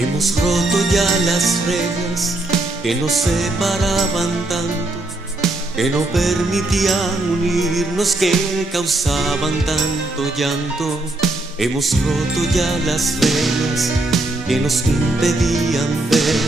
Hemos roto ya las reglas que nos separaban tanto, que no permitían unirnos, que causaban tanto llanto. Hemos roto ya las reglas que nos impedían ver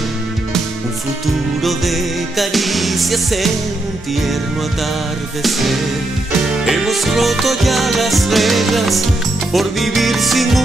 un futuro de caricias en un tierno atardecer. Hemos roto ya las reglas por vivir sin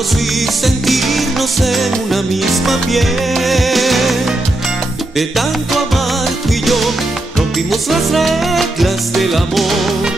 y sentirnos en una misma piel. De tanto amar tú y yo rompimos las reglas del amor.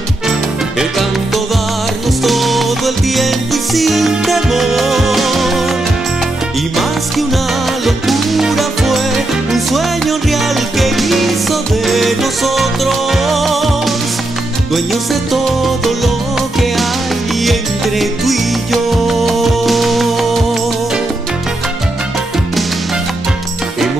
De tanto darnos todo el tiempo y sin temor. Y más que una locura fue un sueño real que hizo de nosotros dueños de todo lo que hay entre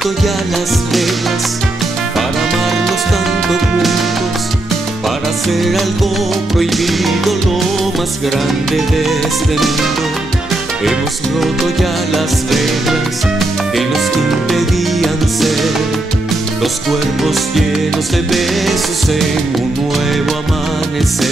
Roto ya las reglas para amarnos tanto juntos, para hacer algo prohibido, lo más grande de este mundo. Hemos roto ya las reglas que nos impedían ser los cuerpos llenos de besos en un nuevo amanecer.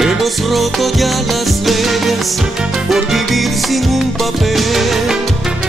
Hemos roto ya las leyes por vivir sin un papel,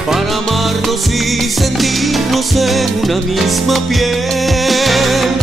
para amarnos y sentirnos en una misma piel.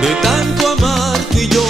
De tanto amar tú y yo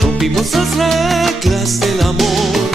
rompimos las reglas del amor,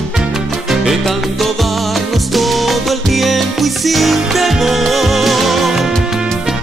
de tanto darnos todo el tiempo y sin temor.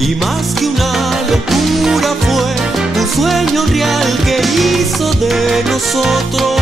Y más que una locura fue un sueño real que hizo de nosotros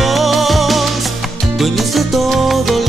dueños de todo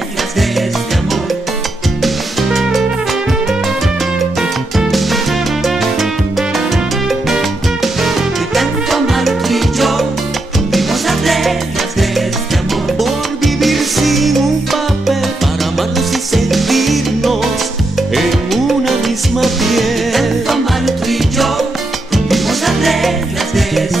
rompimos las reglas de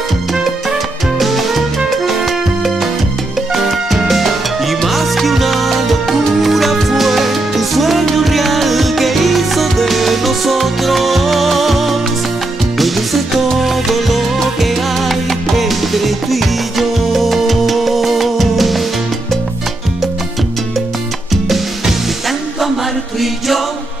睡觉。